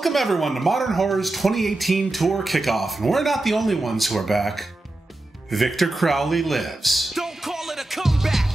Welcome everyone to Modern Horror's 2018 tour kickoff, and we're not the only ones who are back. Victor Crowley lives. Don't call it a comeback.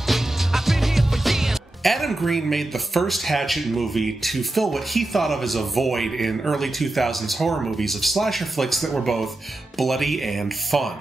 I've been here for years. Adam Green made the first Hatchet movie to fill what he thought of as a void in early 2000s horror movies of slasher flicks that were both bloody and fun.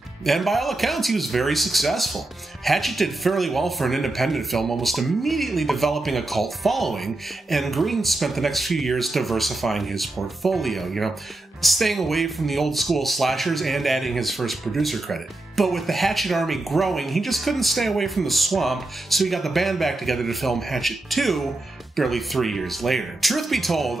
And by all accounts, he was very successful. Hatchet did fairly well for an independent film, almost immediately developing a cult following, and Green spent the next few years diversifying his portfolio, you know, staying away from the old school slashers and adding his first producer credit. But with the Hatchet army growing, he just couldn't stay away from the swamp, so he got the band back together to film Hatchet 2 barely three years later. Truth be told,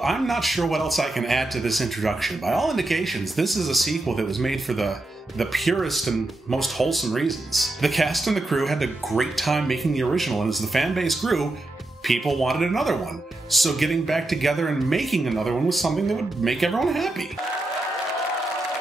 I'm not sure what else I can add to this introduction. By all indications, this is a sequel that was made for the the purest and most wholesome reasons. The cast and the crew had a great time making the original, and as the fan base grew, people wanted another one. So getting back together and making another one was something that would make everyone happy.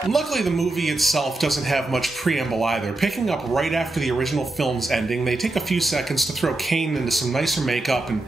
Luckily, the movie itself doesn't have much preamble either. Picking up right after the original film's ending, they take a few seconds to throw Kane into some nicer makeup and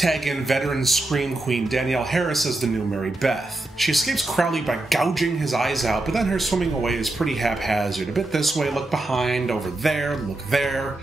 tag in veteran Scream Queen Danielle Harris as the new Mary Beth. She escapes Crowley by gouging his eyes out, but then her swimming away is pretty haphazard. A bit this way, look behind, over there, look there.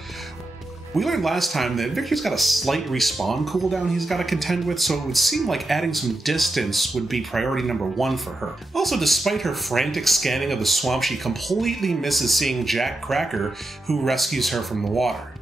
We learned last time that Victor's got a slight respawn cooldown he's got to contend with, so it would seem like adding some distance would be priority number one for her. Also, despite her frantic scanning of the swamp, she completely misses seeing Jack Cracker, who rescues her from the water.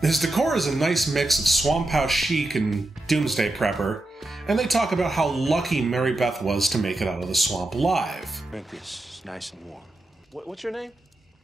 His decor is a nice mix of swamp house chic and doomsday prepper, and they talk about how lucky Mary Beth was to make it out of the swamp alive. Drink this. It's nice and warm. What, what's your name?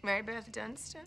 Mary Beth Dunstan?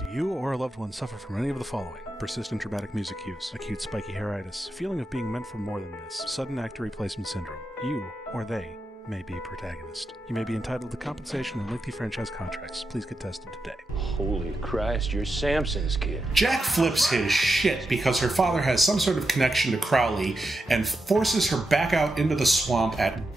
Do you or a loved one suffer from any of the following? Persistent traumatic music use, acute spiky hairitis, feeling of being meant for more than this, sudden actor replacement syndrome. You, or they, may be a protagonist. You may be entitled to compensation and lengthy franchise contracts. Please get tested today. Holy Christ, you're Samson's kid. Jack flips his shit because her father has some sort of connection to Crowley and forces her back out into the swamp at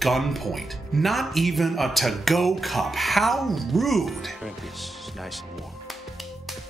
gunpoint. Not even a to go cup. How rude! Drink this. It's nice and warm.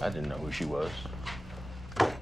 I didn't know who she was.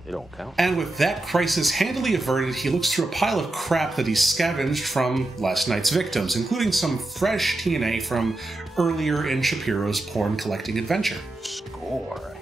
They don't count. And with that crisis handily averted, he looks through a pile of crap that he scavenged from last night's victims, including some fresh TNA from earlier in Shapiro's porn collecting adventure. Score.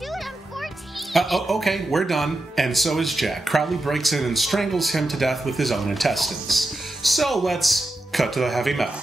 Dude, I'm 14! Uh, oh, okay, we're done. And so is Jack. Crowley breaks in and strangles him to death with his own intestines. So let's cut to the heavy metal.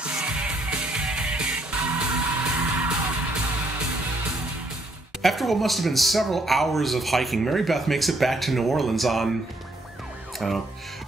After what must have been several hours of hiking, Mary Beth makes it back to New Orleans on,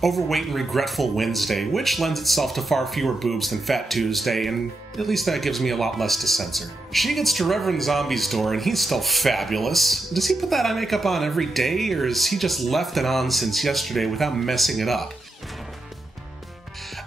overweight and regretful Wednesday, which lends itself to far fewer boobs than Fat Tuesday, and at least that gives me a lot less to censor. She gets to Reverend Zombie's door, and he's still fabulous. Does he put that eye makeup on every day, or is he just left it on since yesterday without messing it up?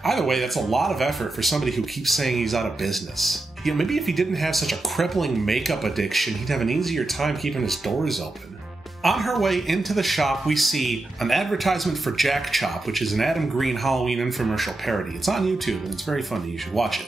Either way, that's a lot of effort for somebody who keeps saying he's out of business. You know, maybe if he didn't have such a crippling makeup addiction, he'd have an easier time keeping his doors open. On her way into the shop, we see an advertisement for Jack Chop, which is an Adam Green Halloween infomercial parody. It's on YouTube and it's very funny, you should watch it.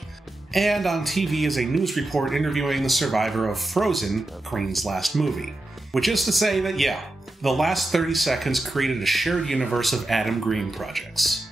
And on TV is a news report interviewing the survivor of Frozen, Green's last movie. Which is to say that, yeah, the last 30 seconds created a shared universe of Adam Green projects.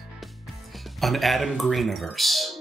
An Adam Greeniverse.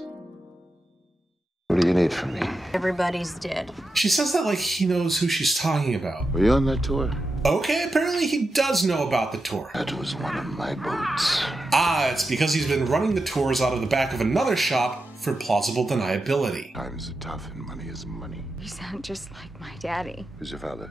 What do you need from me? Everybody's dead. She says that like he knows who she's talking about. Were you on that tour? Okay, apparently he does know about the tour. That was one of my boats. Ah, it's because he's been running the tours out of the back of another shop for plausible deniability. Times are tough and money is money. You sound just like my daddy. Who's your father?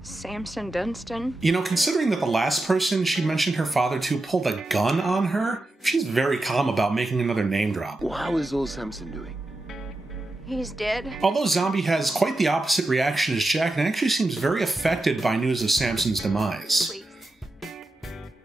Samson Dunstan. You know, considering that the last person she mentioned her father to pulled a gun on her, she's very calm about making another name drop. Well, how is old Samson doing? He's dead. Although Zombie has quite the opposite reaction as Jack and actually seems very affected by news of Samson's demise. Please.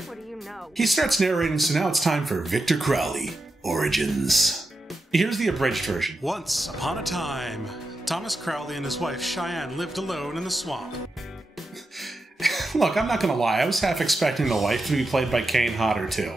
What do you know? He starts narrating, so now it's time for Victor Crowley Origins. Here's the abridged version. Once upon a time, Thomas Crowley and his wife Cheyenne lived alone in the swamp. Look, I'm not gonna lie, I was half expecting the wife to be played by Kane Hodder too.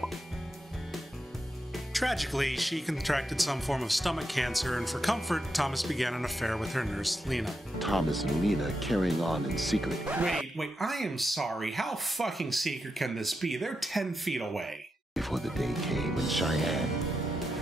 Tragically, she contracted some form of stomach cancer, and for comfort, Thomas began an affair with her nurse, Lena. Thomas and Lena carrying on in secret. Wait, wait, I am sorry. How fucking secret can this be? They're 10 feet away. Before the day came when Cheyenne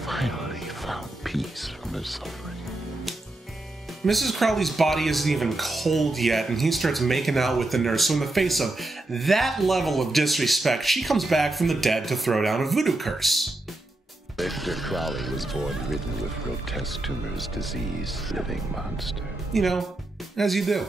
finally found peace from her suffering. Mrs. Crowley's body isn't even cold yet, and he starts making out with the nurse. So, in the face of that level of disrespect, she comes back from the dead to throw down a voodoo curse. Victor Crowley was born ridden with grotesque tumors, disease, living monster. You know, as you do.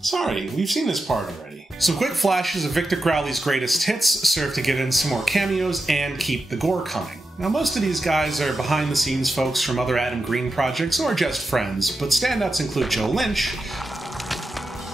Sorry, we've seen this part already. Some quick flashes of Victor Crowley's greatest hits serve to get in some more cameos and keep the gore coming. Now, most of these guys are behind the scenes folks from other Adam Green projects or just friends, but standouts include Joe Lynch,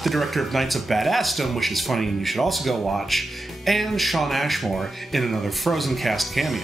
the director of Knights of Badassdom, which is funny and you should also go watch, and Shawn Ashmore in another Frozen cast cameo.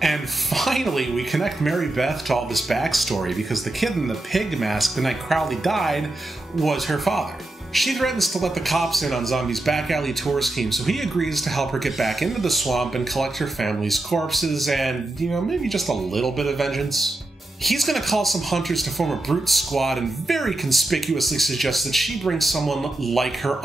And finally, we connect Mary Beth to all this backstory because the kid in the pig mask the night Crowley died was her father. She threatens to let the cops in on Zombie's back alley tour scheme, so he agrees to help her get back into the swamp and collect her family's corpses and, you know, maybe just a little bit of vengeance. He's going to call some hunters to form a brute squad and very conspicuously suggests that she bring someone like her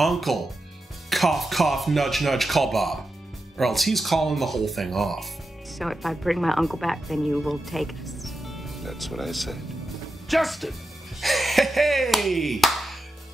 uncle. Cough, cough, nudge, nudge, call Bob. Or else he's calling the whole thing off. So if I bring my uncle back, then you will take us. That's what I said. Justin! Hey!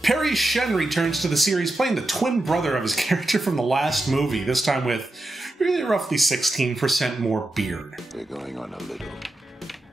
Parry Shen returns to the series playing the twin brother of his character from the last movie, this time with really roughly 16% more beard. We're going on a little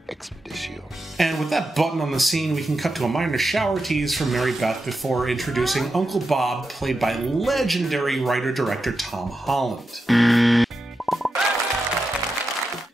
expedition. And with that button on the scene, we can cut to a minor shower tease from Mary Beth before introducing Uncle Bob, played by legendary writer director Tom Holland.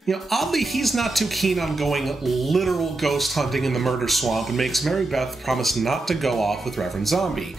You know, oddly, he's not too keen on going literal ghost hunting in the murder swamp and makes Mary Beth promise not to go off with Reverend Zombie.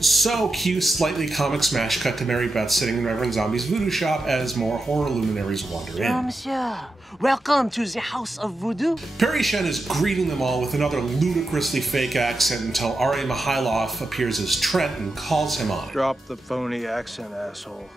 So, cue slightly comic smash cut to Mary Beth sitting in Reverend Zombie's voodoo shop as more horror luminaries wander in. Oh, monsieur. Welcome to the House of Voodoo. Parry Shen is greeting them all with another ludicrously fake accent until R.A. Mihailoff appears as Trent and calls him on it. Drop the phony accent, asshole.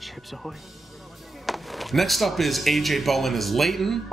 Chips Ahoy. Next up is AJ Bowen as Leighton.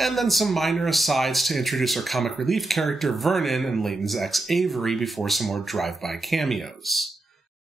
And then some minor asides to introduce our comic relief character Vernon and Leighton's ex Avery before some more drive by cameos.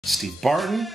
Steve Barton,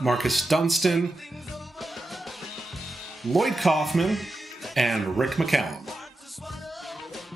Marcus Dunstan, Lloyd Kaufman, and Rick McCallum.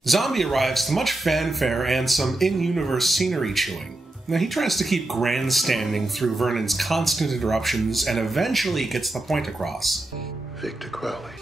Zombie arrives to much fanfare and some in universe scenery chewing. Now, he tries to keep grandstanding through Vernon's constant interruptions and eventually gets the point across. Victor Crowley.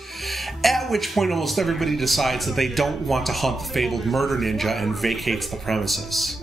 At which point, almost everybody decides that they don't want to hunt the fabled murder ninja and vacates the premises.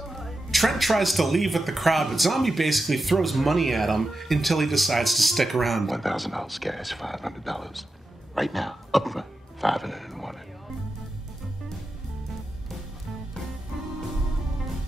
Trent tries to leave with the crowd, but Zombie basically throws money at him until he decides to stick around. $1,000 cash, $500. Right now, up front, 501.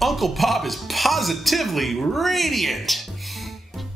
Uncle Bob is positively radiant.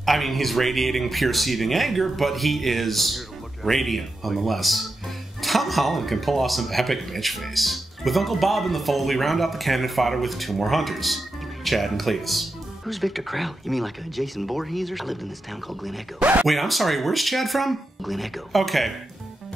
I mean, he's radiating pure seething anger, but he is radiant nonetheless. Tom Holland can pull off some epic bitch face. With Uncle Bob in the fold, we round out the cannon fodder with two more hunters, Chad and Cletus. Who's Victor Crowley? You mean like a Jason Voorhees? Or I lived in this town called Glen Echo. Wait, I'm sorry, where's Chad from? Glen Echo. Okay,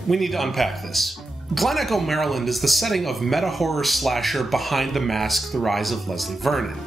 we need to unpack this. Glen Echo, Maryland is the setting of meta horror slasher Behind the Mask The Rise of Leslie Vernon.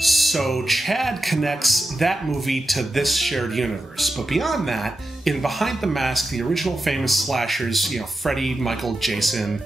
So Chad connects that movie to this shared universe. But beyond that, in Behind the Mask, the original famous slashers, you know, Freddy, Michael, Jason,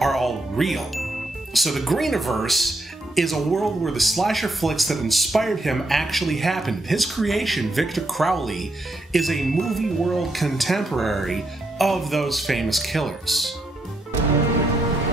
are all real. So the Greeniverse is a world where the slasher flicks that inspired him actually happened. His creation, Victor Crowley, is a movie world contemporary of those famous killers.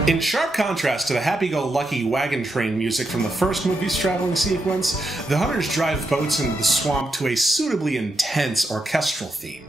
In sharp contrast to the happy go lucky wagon train music from the first movie's traveling sequence, the hunters drive boats into the swamp to a suitably intense orchestral theme.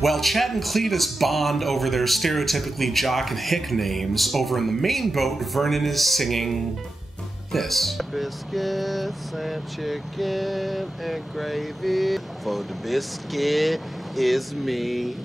While Chad and Cletus bond over their stereotypically Jock and Hick names, over in the main boat, Vernon is singing this. Biscuits and chicken and gravy. For the biscuit is me.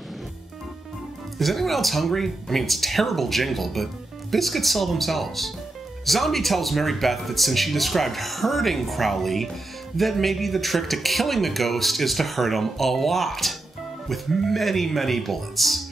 Is anyone else hungry? I mean, it's a terrible jingle, but biscuits sell themselves. Zombie tells Mary Beth that since she described hurting Crowley, that maybe the trick to killing the ghost is to hurt him a lot, with many, many bullets.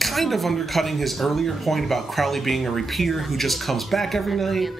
Kind of undercutting his earlier point about Crowley being a repeater who just comes back every night.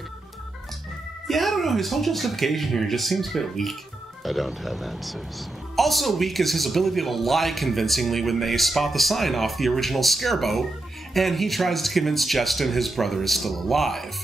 Yeah, I don't know. His whole justification here just seems a bit weak. I don't have answers. Also weak is his ability to lie convincingly when they spot the sign off the original scareboat, and he tries to convince Justin his brother is still alive.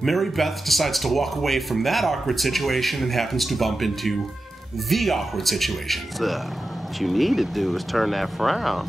Mary Beth decides to walk away from that awkward situation and happens to bump into the awkward situation. So, what you need to do is turn that frown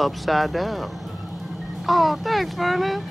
upside down. Oh, thanks, Vernon.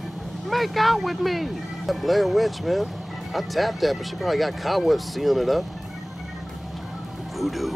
Make out with me. That Blair Witch, man. I tapped that, but she probably got cobwebs sealing it up. Voodoo.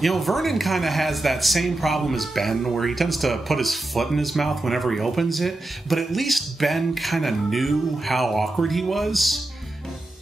You know, Vernon kind of has that same problem as Ben, where he tends to put his foot in his mouth whenever he opens it, but at least Ben kind of knew how awkward he was.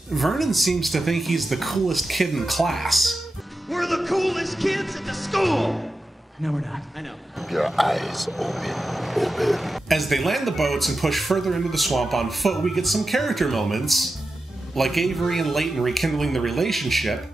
Vernon seems to think he's the coolest kid in class. We're the coolest kids at the school. No, we're not. I know. Your eyes open, open. As they land the boats and push further into the swamp on foot, we get some character moments, like Avery and Leighton rekindling the relationship,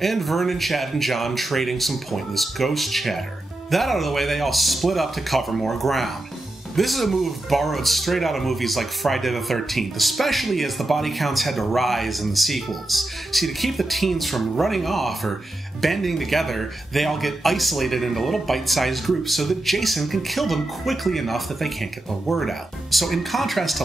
and Vernon, Chad, and John trading some pointless ghost chatter. That out of the way, they all split up to cover more ground. This is a move borrowed straight out of movies like Friday the 13th, especially as the body counts had to rise in the sequels. See, to keep the teens from running off or banding together, they all get isolated into little bite sized groups so that Jason can kill them quickly enough that they can't get the word out. So, in contrast to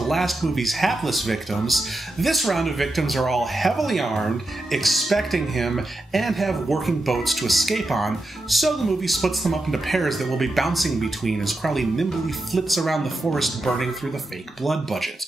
last movie's hapless victims, this round of victims are all heavily armed, expecting him, and have working boats to escape on, so the movie splits them up into pairs that will be bouncing between as Crowley nimbly around the forest burning through the fake blood budget.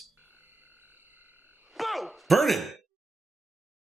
Vernon!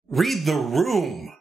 Read the room!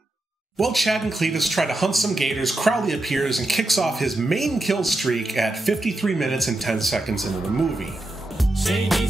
While Chad and Cletus try to hunt some gators, Crowley appears and kicks off his main kill streak at 53 minutes and 10 seconds into the movie.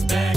Back.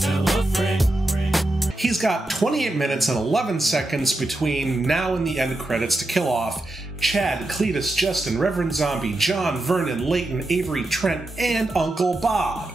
Tell a friend. He's got 28 minutes and 11 seconds between now and the end credits to kill off Chad, Cletus, Justin, Reverend Zombie, John, Vernon, Leighton, Avery, Trent, and Uncle Bob.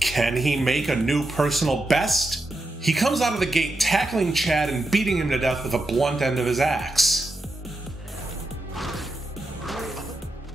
Can he make a new personal best? He comes out of the gate tackling Chad and beating him to death with a blunt end of his axe.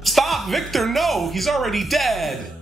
Stop, Victor! No! He's already dead!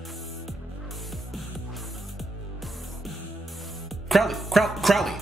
Crowley, Crow- Crowley.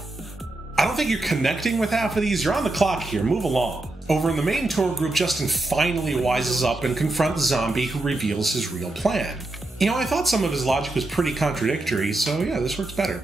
I don't think you're connecting with half of these. You're on the clock here. Move along. Over in the main tour group, Justin finally wises up and confronts Zombie, who reveals his real plan. You know, I thought some of his logic was pretty contradictory, so yeah, this works better.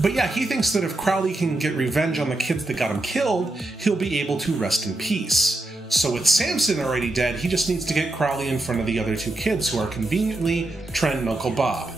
But yeah, he thinks that if Crowley can get revenge on the kids that got him killed, he'll be able to rest in peace. So with Samson already dead, he just needs to get Crowley in front of the other two kids, who are conveniently Trent and Uncle Bob.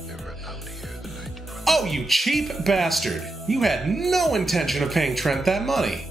Oh, you cheap bastard! You had no intention of paying Trent that money.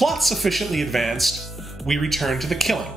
Plot sufficiently advanced, we return to the killing.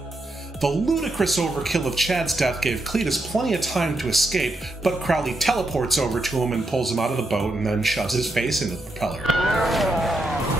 The ludicrous overkill of Chad's death gave Cletus plenty of time to escape, but Crowley teleports over to him and pulls him out of the boat and then shoves his face into the propeller. I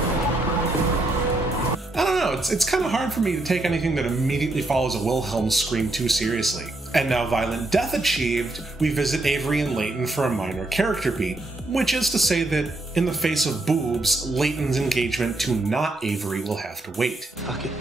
don't know, it's, it's kind of hard for me to take anything that immediately follows a Wilhelm scream too seriously. And now, violent death achieved, we visit Avery and Leighton for a minor character beat, which is to say that in the face of boobs, Leighton's engagement to not Avery will have to wait. Fuck it.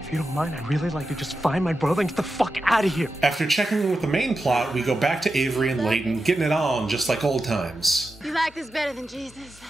If you don't mind, I'd really like to just find my brother and get the fuck out of here. After checking in with the main plot, we go back to Avery and Leighton, getting it on just like old times. You like this better than Jesus?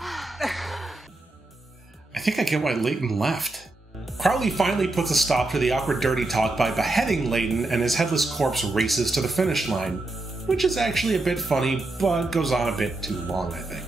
I think I get why Leighton left. Crowley finally puts a stop to the awkward dirty talk by beheading Leighton, and his headless corpse races to the finish line, which is actually a bit funny, but goes on a bit too long, I think.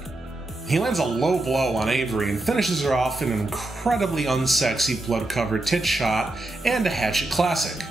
He lands a low blow on Avery and finishes her off in an incredibly unsexy blood covered tit shot and a hatchet classic.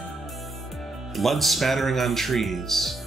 Blood spattering on trees.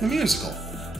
The musical.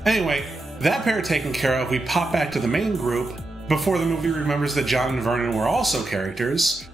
Anyway, that pair taken care of, we pop back to the main group before the movie remembers that John and Vernon were also characters.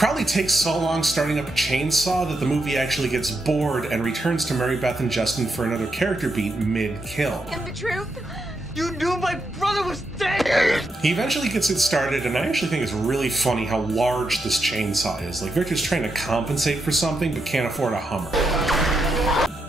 Crowley takes so long starting up a chainsaw that the movie actually gets bored and returns to Mary Beth and Justin for another character beat mid kill. And the truth? You knew my brother was dead! He eventually gets it started, and I actually think it's really funny how large this chainsaw is. Like, Victor's trying to compensate for something but can't afford a Hummer.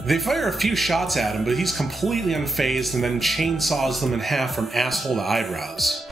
They fire a few shots at him, but he's completely unfazed and then chainsaws them in half from asshole to eyebrows.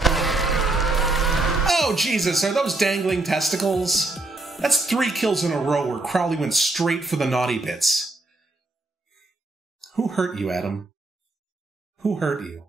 Oh, Jesus, are those dangling testicles? That's three kills in a row where Crowley went straight for the naughty bits. Who hurt you, Adam? Who hurt you?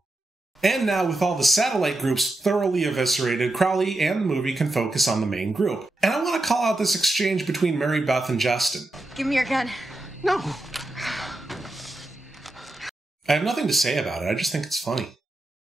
And now, with all the satellite groups thoroughly eviscerated, Crowley and the movie can focus on the main group. And I want to call out this exchange between Mary Beth and Justin. Give me your gun. No. I have nothing to say about it, I just think it's funny.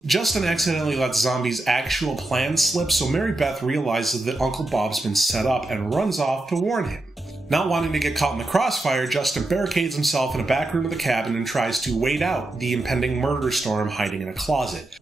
Justin accidentally lets Zombie's actual plan slip, so Mary Beth realizes that Uncle Bob's been set up and runs off to warn him. Not wanting to get caught in the crossfire, Justin barricades himself in a back room of the cabin and tries to wait out the impending murder storm hiding in a closet.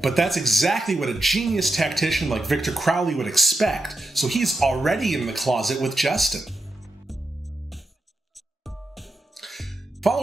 But that's exactly what a genius tactician like Victor Crowley would expect, so he's already in the closet with Justin.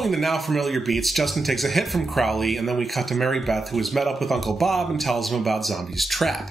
Following the now familiar beats, Justin takes a hit from Crowley, and then we cut to Mary Beth, who has met up with Uncle Bob and tells him about Zombie's trap.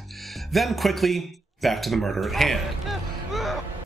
Then, quickly, back to the murder at hand.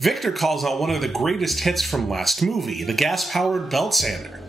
Victor calls out one of the greatest hits from last movie, the gas powered belt sander.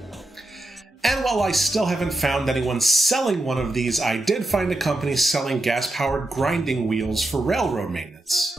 And while I still haven't found anyone selling one of these, I did find a company selling gas powered grinding wheels for railroad maintenance.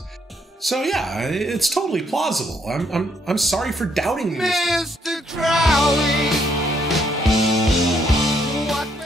So yeah, it's totally plausible. I'm, I'm, I'm sorry for doubting these. Mr. Crowley.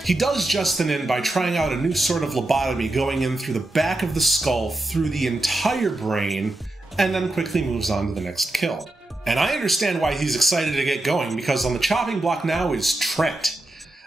He does Justin in by trying out a new sort of lobotomy, going in through the back of the skull, through the entire brain, and then quickly moves on to the next kill. And I understand why he's excited to get going, because on the chopping block now is Trent.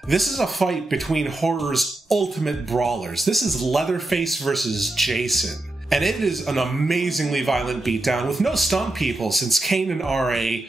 This is a fight between horror's ultimate brawlers. This is Leatherface versus Jason. And it is an amazingly violent beatdown with no stunt people, since Kane and RA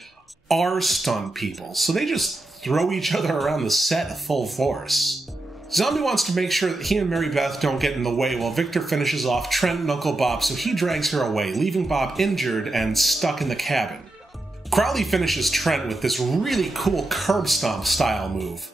are stunt people. So they just throw each other around the set full force. Zombie wants to make sure that he and Mary Beth don't get in the way while Victor finishes off Trent and Uncle Bob, so he drags her away, leaving Bob injured and stuck in the cabin. Crowley finishes Trent with this really cool curb stomp style move.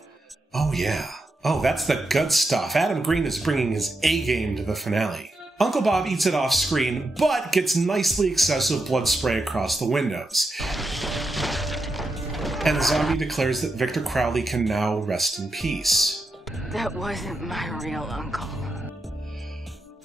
Oh, yeah. Oh, that's the good stuff. Adam Green is bringing his A game to the finale. Uncle Bob eats it off screen, but gets nicely excessive blood spray across the windows. And the zombie declares that Victor Crowley can now rest in peace. That wasn't my real uncle.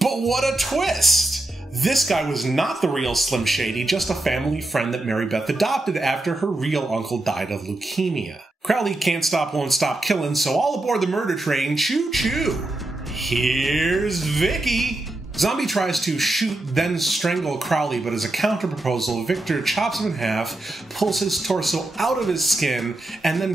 But what a twist! This guy was not the real Slim Shady, just a family friend that Mary Beth adopted after her real uncle died of leukemia. Crowley can't stop, won't stop killing, so all aboard the murder train, choo choo! Here's Vicky! Zombie tries to shoot, then strangle Crowley, but as a counterproposal, Victor chops him in half, pulls his torso out of his skin, and then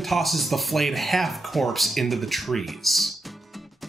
tosses the flayed half corpse into the trees.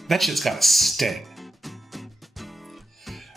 That shit's gotta sting.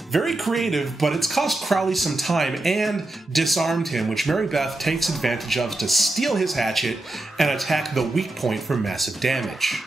Very creative, but it's cost Crowley some time and disarmed him, which Mary Beth takes advantage of to steal his hatchet and attack the weak point for massive damage.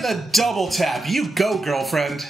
The double tap. You go, girlfriend.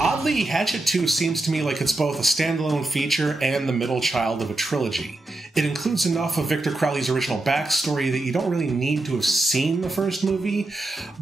Oddly, Hatchet 2 seems to me like it's both a standalone feature and the middle child of a trilogy. It includes enough of Victor Crowley's original backstory that you don't really need to have seen the first movie,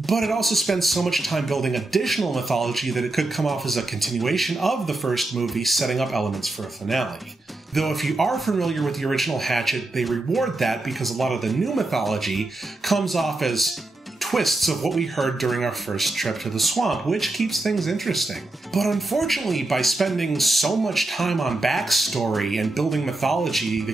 but it also spends so much time building additional mythology that it could come off as a continuation of the first movie, setting up elements for a finale. Though, if you are familiar with the original Hatchet, they reward that because a lot of the new mythology comes off as twists of what we heard during our first trip to the swamp, which keeps things interesting. But unfortunately, by spending so much time on backstory and building mythology, the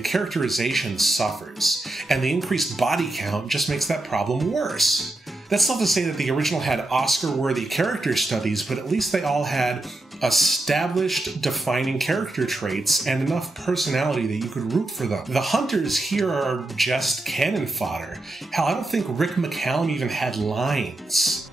characterization suffers, and the increased body count just makes that problem worse. That's not to say that the original had Oscar worthy character studies, but at least they all had established defining character traits and enough personality that you could root for them. The hunters here are just cannon fodder. Hell, I don't think Rick McCallum even had lines.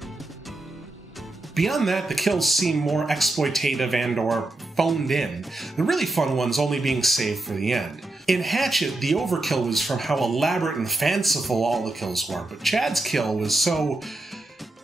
Beyond that, the kills seem more exploitative and or phoned in, the really fun ones only being saved for the end. In Hatchet, the overkill was from how elaborate and fanciful all the kills were, but Chad's kill was so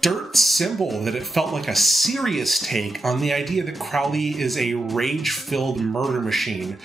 dirt simple that it felt like a serious take on the idea that Crowley is a rage filled murder machine,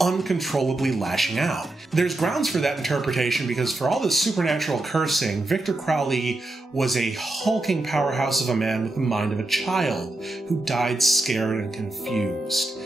uncontrollably lashing out. There's grounds for that interpretation because, for all the supernatural cursing, Victor Crowley was a hulking powerhouse of a man with the mind of a child who died scared and confused.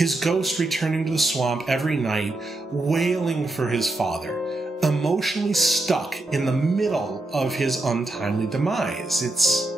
His ghost returning to the swamp every night, wailing for his father emotionally stuck in the middle of his untimely demise. It's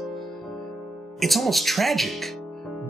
it's almost tragic.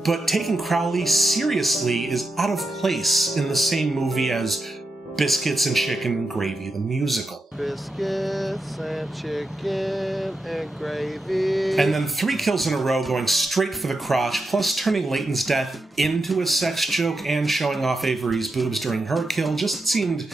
but taking Crowley seriously is out of place in the same movie as Biscuits and Chicken and Gravy, the musical. Biscuits and chicken and gravy. And then three kills in a row going straight for the crotch, plus turning Leighton's death into a sex joke and showing off Avery's boobs during her kill just seemed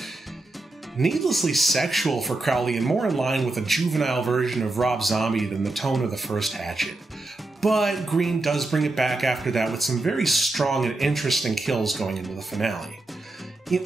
needlessly sexual for Crowley and more in line with a juvenile version of Rob Zombie than the tone of the first Hatchet. But Green does bring it back after that with some very strong and interesting kills going into the finale.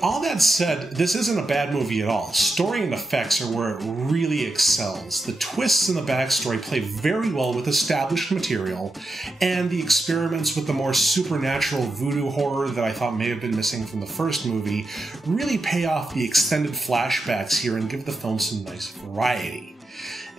All that said, this isn't a bad movie at all. Story and effects are where it really excels. The twists in the backstory play very well with established material, and the experiments with the more supernatural voodoo horror that I thought may have been missing from the first movie really pay off the extended flashbacks here and give the film some nice variety.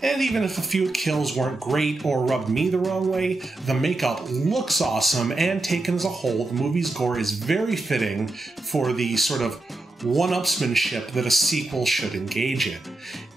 And even if a few kills weren't great or rubbed me the wrong way, the makeup looks awesome, and taken as a whole, the movie's gore is very fitting for the sort of one upsmanship that a sequel should engage in.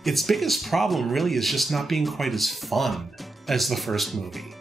Its biggest problem really is just not being quite as fun as the first movie.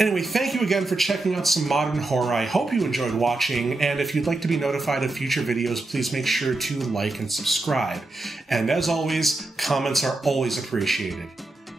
Anyway, thank you again for checking out some modern horror. I hope you enjoyed watching, and if you'd like to be notified of future videos, please make sure to like and subscribe. And as always, comments are always appreciated.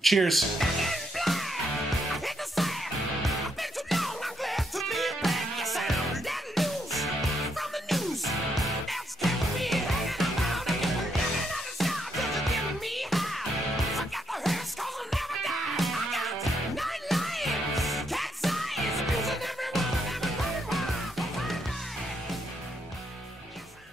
Cheers!